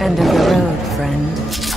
End of the road, friend.